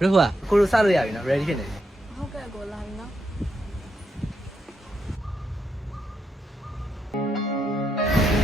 တို့ကကိုလိုစလို့ရပြီနော် ready ဖြစ်နေပြီဟုတ်ကဲ့ကိုလာပြီနော်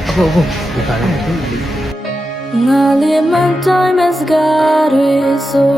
အခုအခုဒီခါလေးငါလေးမန်တိုင်းမစကားတွေဆို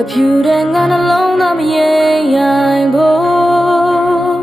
အဖြူတဲ့ငါနှလုံးသားမရင်ရိုင်ဖို့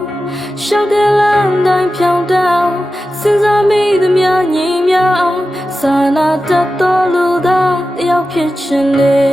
ရှောက်တဲ့လမ်းတိုင်းဖြောင်းတောင်းစဉ်းစားမိသမျှညီမြအောင်စာနာတတ်တော်လူသားတယောက်ဖြစ်ချင်တယ်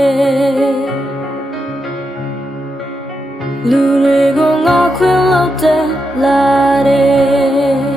လူတွေကိုငါခွင့်လို့တဲ့လာတယ်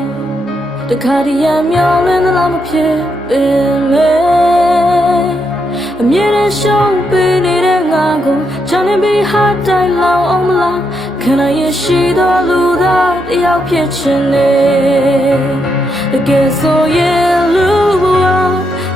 တခါတည်းရမျောလင်းသလားမဖြစ်ပင်မဲအမြဲတမ်းရှုံးပေးနေတဲ့ငါကိုချမ်းနေပြီးဟာတိုင်းလောင်အောင်မလားခဏရရှိသောလူသားတယောက်ဖြစ်ချင်တယ်တကယ်ဆိုရင်လူဘဝ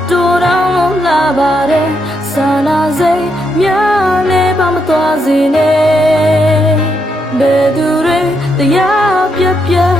တိုးတောင်လို့လာပါတယ်စာနာစိတ်များနေပါမသွားစေနဲ့ ဘယ်သူတွေတရားပြတ်ပြတ်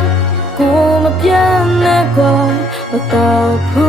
ကိုမပြတ်နဲ့ကွာမတော့ဘူး